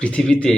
পৃথিবীতে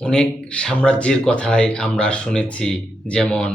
অনেক সাম্রাজ্যের কথাই আমরা শুনেছি, যেমন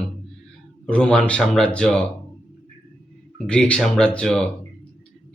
রোমান সাম্রাজ্য, গ্রিক সাম্রাজ্য,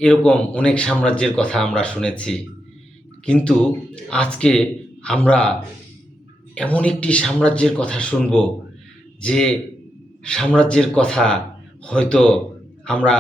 এরকম অনেক সাম্রাজ্যের কথা আমরা শুনেছি। কিন্তু আজকে আমরা এমন একটি সাম্রাজ্যের কথা শুনব, যে সাম্রাজ্যের কথা হয়তো আমরা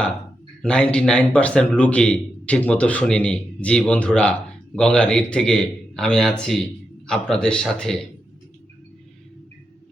নাইনটি নাইন পার্সেন্ট লোকই ঠিকমতো শুনিনি। জি বন্ধুরা গঙ্গার ইট থেকে আমি আছি আপনাদের সাথে।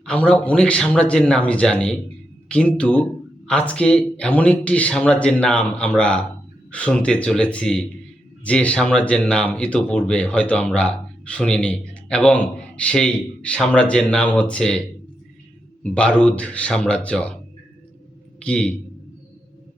আমরা অনেক সাম্রাজ্যের নামই জানি, কিন্তু আজকে এমন একটি সাম্রাজ্যের নাম আমরা শুনতে চলেছি, যে সাম্রাজ্যের নাম ইতোপূর্বে হয়তো আমরা শুনিনি, এবং সেই সাম্রাজ্যের নাম হচ্ছে বারুদ সাম্রাজ্য। কি,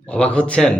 অবাক হচ্ছেন?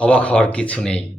অবাক হওয়ার কিছু নেই।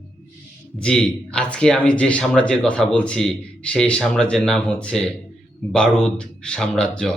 জি, আজকে আমি যে সাম্রাজ্যের কথা বলছি, সেই সাম্রাজ্যের নাম হচ্ছে বারুদ সাম্রাজ্য।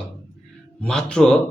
মাত্র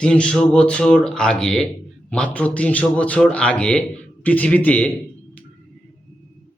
তিনশো বছর আগে, মাত্র তিনশো বছর আগে পৃথিবীতে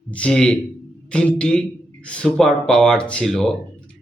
যে তিনটি সুপার পাওয়ার ছিল,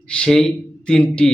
সেই তিনটি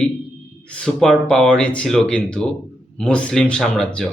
সুপার পাওয়ারই ছিল কিন্তু মুসলিম সাম্রাজ্য।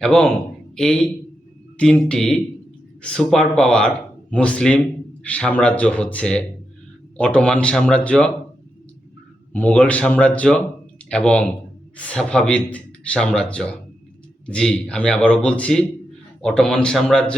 এবং এই তিনটি সুপার পাওয়ার মুসলিম সাম্রাজ্য হচ্ছে অটোমান সাম্রাজ্য, মুঘল সাম্রাজ্য এবং সাফাবিদ সাম্রাজ্য। জি, আমি আবারও বলছি, অটোমান সাম্রাজ্য,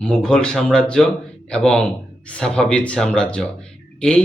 মুঘল সাম্রাজ্য এবং সাফাবিদ সাম্রাজ্য। এই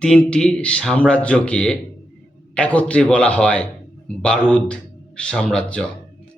তিনটি সাম্রাজ্যকে একত্রে বলা হয় বারুদ সাম্রাজ্য।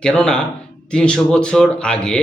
কেননা তিনশো বছর আগে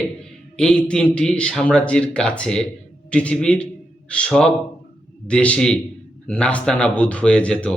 এই তিনটি সাম্রাজ্যের কাছে পৃথিবীর সব দেশই নাস্তানাবুদ হয়ে যেত।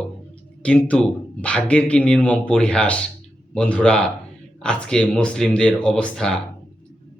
কিন্তু ভাগ্যের কি নির্মম পরিহাস? বন্ধুরা, আজকে মুসলিমদের অবস্থা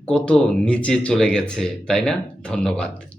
কত নিচে চলে গেছে, তাই না? ধন্যবাদ।